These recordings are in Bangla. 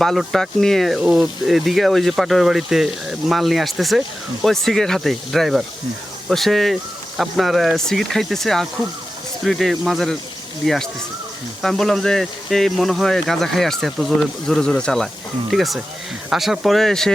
বালুর ট্রাক নিয়ে ও এদিকে ওই যে পাটোয়ার বাড়িতে মাল নিয়ে আসতেছে, ওই সিগারেট হাতে ড্রাইভার। ও সে আপনার সিগারেট খাইতেছে আর খুব স্পিডে মাজার দিয়ে আসতেছে। আমি বললাম যে, এই মনে হয় গাঁজা খাই আসছে, এত জোরে জোরে জোরে চালায়। ঠিক আছে? আসার পরে সে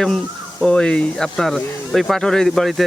ওই আপনার ওই পাটোয়ারের বাড়িতে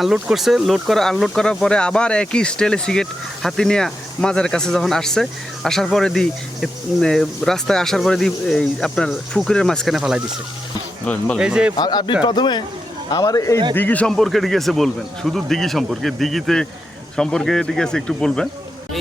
আনলোড করছে। লোড করা আনলোড করার পরে আবার একই স্টাইলে সিগারেট হাতি নিয়ে মাজারের কাছে যখন আসছে আসার পরে দি রাস্তায় আসার পরে দি এই আপনার পুকুরের মাঝখানে ফেলাই দিছে। এই যে আপনি প্রথমে আমার এই দিঘি সম্পর্কে ঠিক আছে বলবেন। শুধু দিঘি সম্পর্কে দিঘিতে সম্পর্কে ঠিক আছে একটু বলবেন।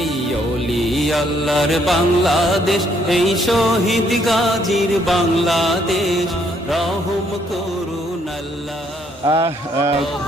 এই অলি আল্লাহর বাংলাদেশ এই শহীদ গাজীর বাংলাদেশ রহম আহ,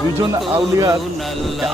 দুজন আউলিয়ার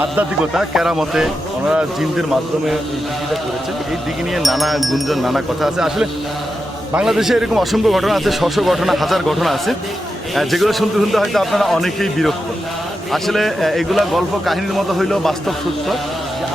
আধ্যাত্মিকতা, কেরামতে ওনারা জিনদের মাধ্যমে দিঘিটা করেছেন। এই দিঘি নিয়ে নানা গুঞ্জন, নানা কথা আছে। আসলে বাংলাদেশে এরকম অসংখ্য ঘটনা আছে, শশ ঘটনা, হাজার ঘটনা আছে। যেগুলো শুনতে শুনতে হয়তো আপনারা অনেকেই বিরক্ত। আসলে এগুলা গল্প কাহিনীর মতো হইলেও বাস্তব সত্য।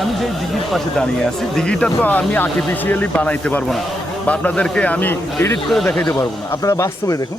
আমি যে দিঘির পাশে দাঁড়িয়ে আছি, দিঘিটা তো আমি আর্টিফিশিয়ালি বানাইতে পারব না, বা আপনাদেরকে আমি এডিট করে দেখাইতে পারব না। আপনারা বাস্তবে দেখুন।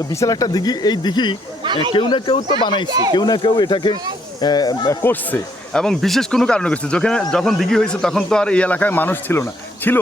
তো বিশাল একটা দিঘি, এই দিঘি কেউ না কেউ তো বানাইছে, কেউ না কেউ এটাকে করছে এবং বিশেষ কোনো কারণে করছে। যখন যখন দিঘি হয়েছে তখন তো আর এই এলাকায় মানুষ ছিল না। ছিল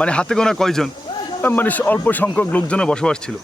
মানে হাতে গোনা কয়জন? মানে অল্প সংখ্যক লোকজনের বসবাস ছিল।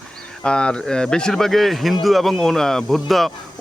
আর বেশিরভাগে হিন্দু এবং বৌদ্ধ,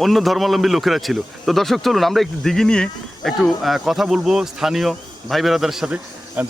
অন্য ধর্মাবলম্বী লোকেরা ছিল। তো দর্শক, চলুন, আমরা একটু দিঘি নিয়ে একটু কথা বলব স্থানীয় ভাই বেরাদারের সাথে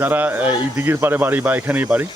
যারা এই দিঘির পাড়ে বাড়ি বা এখানেই বাড়ি।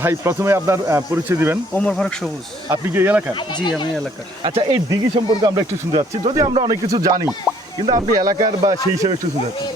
ভাই প্রথমে আপনার পরিচয় দিবেন। ওমর ফারুক সবুজ। আপনি কি এই এলাকার? জি আমি এলাকার। আচ্ছা এই দিঘি সম্পর্কে আমরা একটু শুনতে যাচ্ছি যদি আমরা অনেক কিছু জানি কিন্তু আপনি এলাকার বা সেই হিসাবে একটু শুনতে যাচ্ছি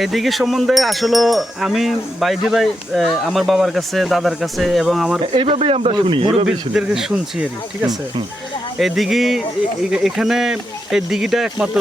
এই দিকে সম্বন্ধে আসলে আমি বাইদি ভাই আমার বাবার কাছে দাদার কাছে এবং আমার এইভাবেই আমরা শুনি মুরব্বীদেরকে শুনছি আর ঠিক আছে? এই দিঘি এখানে এই দিঘিটা একমাত্র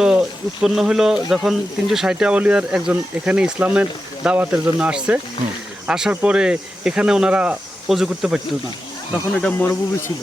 উৎপন্ন হলো যখন তিনশো ষাট আউলিয়ার একজন এখানে ইসলামের দাওয়াতের জন্য আসছে। আসার পরে এখানে ওনারা অজু করতে পারতো না। তখন এটা মরুভূমি ছিল।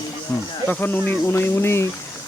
তখন উনি উনি উনি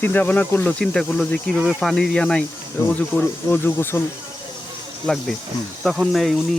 চিন্তা ভাবনা করল চিন্তা করল যে কীভাবে পানির ইয়া নাই অজু অজু গোসল লাগবে। তখন এই উনি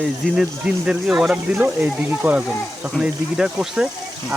এই জিনের জিনদেরকে অর্ডার দিল এই দিঘি করার জন্য। তখন এই দিঘিটা করছে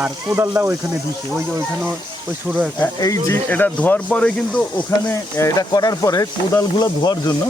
আর কোদালটা ওইখানে ধুইছে। ওই যে ওইখানে ওই ছোট একটা এই যে এটা ধোয়ার পরে কিন্তু ওখানে এটা করার পরে কোদালগুলো ধোয়ার জন্য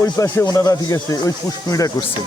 ওই পাশে ওনারা ঠিক আছে ওই পুষ্কুনিটা করছে।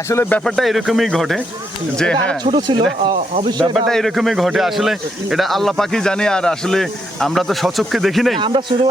আসলে ব্যাপারটা এরকমই ঘটে যে হ্যাঁ ছোট ছিল, অবশ্যই ব্যাপারটা এরকমই ঘটে। আসলে এটা আল্লাহ পাকি জানে আর আসলে আমরা তো সচক্ষে দেখি নাই।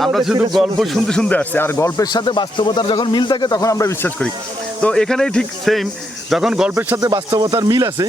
আমরা শুধু গল্প শুনতে শুনতে আসছি। আর গল্পের সাথে বাস্তবতার যখন মিল থাকে তখন আমরা বিশ্বাস করি। তো এখানেই ঠিক সেম যখন গল্পের সাথে বাস্তবতার মিল আছে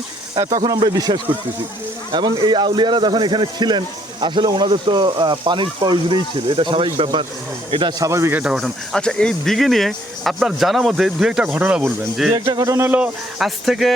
তখন আমরা বিশ্বাস করতেছি। এবং এই আউলিয়ারা যখন এখানে ছিলেন আসলে ওনাদের তো পানির প্রয়োজনই ছিল। এটা স্বাভাবিক ব্যাপার। এটা স্বাভাবিক একটা ঘটনা। আচ্ছা এই দিকে নিয়ে আপনার জানা মতে দু একটা ঘটনা বলবেন যে একটা ঘটনা হলো আজ থেকে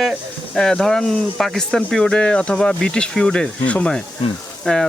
ধরেন পাকিস্তান পিরিয়ডে অথবা ব্রিটিশ পিরিয়ডের সময়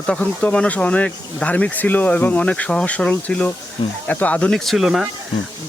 তখন তো মানুষ অনেক ধার্মিক ছিল এবং অনেক সহজ সরল ছিল এত আধুনিক ছিল না।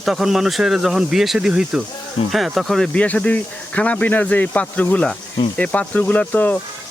তখন মানুষের যখন বিয়ে শাদী হইতো হ্যাঁ তখন এই বিয়ে শাদী খানা পিনার যে এই পাত্রগুলা এই পাত্রগুলা তো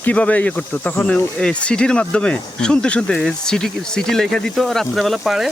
কীভাবে ইয়ে করতো? তখন এই সিটির মাধ্যমে শুনতে শুনতে সিটি সিটি লেখা দিত রাত্রেবেলা পাড়ে।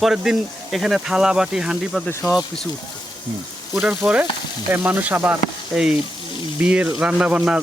পরের দিন এখানে থালা বাটি হান্ডি পাতে সব কিছু উঠতো। ওঠার পরে মানুষ আবার এই বিয়ের রান্না বান্না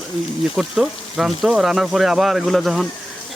ইয়ে করতো রানতো রান্নার পরে আবার এগুলো যখন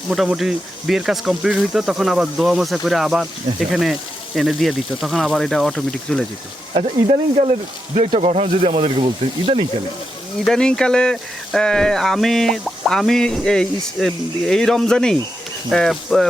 মোটামুটি বিয়ের কাজ কমপ্লিট হইতো তখন আবার দোয়া মোছা করে আবার এখানে এনে দিয়ে দিত তখন আবার এটা অটোমেটিক চলে যেত। আচ্ছা ইদানিং কালের দু একটা ঘটনা যদি আমাদেরকে বলতেন ইদানিং কালে ইদানিং কালে আমি আমি এই রমজানই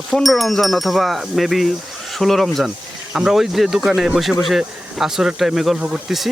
পনেরো রমজান অথবা মেবি ষোলো রমজান আমরা ওই যে দোকানে বসে বসে আসরের টাইমে গল্প করতেছি।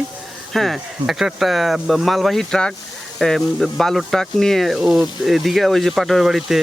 হ্যাঁ একটা মালবাহী ট্রাক বালুর ট্রাক নিয়ে ও এদিকে ওই যে পাটোয়ার বাড়িতে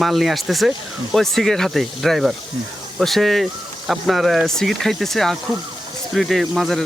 মাল নিয়ে আসতেছে ওই সিগারেট হাতে ড্রাইভার। ও সে আপনার সিগারেট খাইতেছে আর খুব স্পিডে মাজার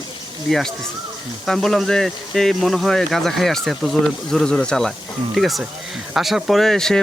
দিয়ে আসতেছে। তো আমি বললাম যে এই মনে হয় গাঁজা খাই আসছে এত জোরে জোরে জোরে চালায়। ঠিক আছে? আসার পরে সে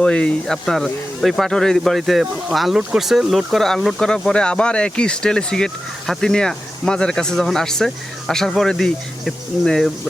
ওই আপনার ওই পাটোয়ারের বাড়িতে আনলোড করছে। লোড করা আনলোড করার পরে আবার একই স্টাইলে সিগারেট হাতে নিয়ে মাজারের কাছে যখন আসছে আসার পরে দি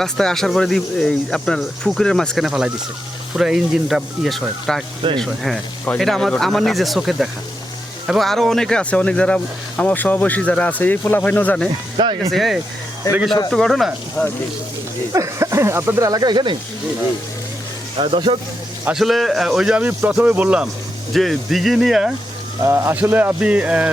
রাস্তায় আসার পরে দি এই আপনার পুকুরের মাঝখানে ফেলাই দিছে। পুরো ইঞ্জিনটা ইয়ে হয় ট্রাক ইয়ে হয়। হ্যাঁ এটা আমার আমার নিজের চোখে দেখা। এবং আরও অনেকে আছে অনেক যারা আমার সহবাসী যারা আছে এই পোলা ভাইনও জানে। ঠিক আছে এই- এটা কি সত্য ঘটনা? আপনাদের এলাকা এখানে? দর্শক আসলে ওই যে আমি প্রথমে বললাম যে দিঘি নিয়ে আসলে আপনি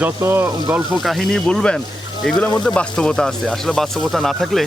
যত গল্প কাহিনী বলবেন এগুলোর মধ্যে বাস্তবতা আছে। আসলে বাস্তবতা না থাকলে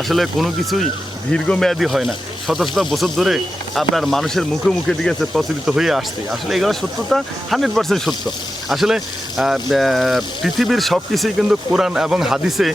আসলে কোনো কিছুই দীর্ঘমেয়াদী হয় না। শত শত বছর ধরে আপনার মানুষের মুখে মুখে দিকে প্রচলিত হয়ে আসছে। আসলে এগুলো সত্যতা হান্ড্রেড পার্সেন্ট সত্য। আসলে পৃথিবীর সব কিছুই কিন্তু কোরআন এবং হাদিসে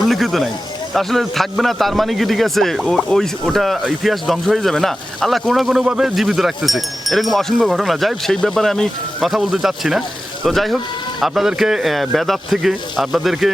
উল্লিখিত নাই। আসলে থাকবে না, তার মানে কি ঠিক আছে? ওই, ওটা ইতিহাস ধ্বংস হয়ে যাবে না। আল্লাহ কোনো না কোনোভাবে জীবিত রাখতেছে। এরকম অসংখ্য ঘটনা। যাই সেই ব্যাপারে আমি কথা বলতে চাচ্ছি না। তো যাই হোক, আপনাদেরকে বেদাত থেকে আপনাদেরকে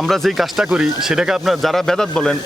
আমরা যেই কাজটা করি, সেটাকে আপনার, যারা বেদাত বলেন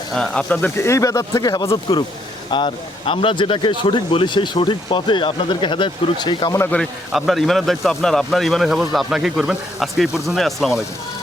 আপনাদেরকে এই বেদাত থেকে হেফাজত করুক। আর আমরা যেটাকে সঠিক বলি, সেই সঠিক পথে আপনাদেরকে হেদায়ত করুক, সেই কামনা করে আপনার ইমানের দায়িত্ব আপনার আপনার ইমানের হেফাজত আপনাকেই করবেন। আজকে এই পর্যন্ত আসসালামু আলাইকুম।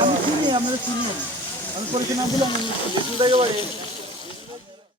আমি চিনি আমরা চিনি আমি পরীক্ষা না দিলাম